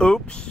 Oops.